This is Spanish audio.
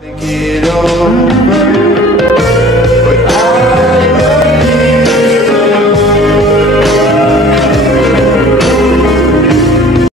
Te quiero